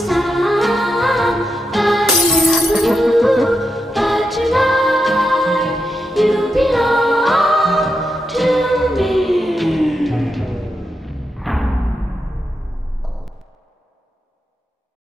star.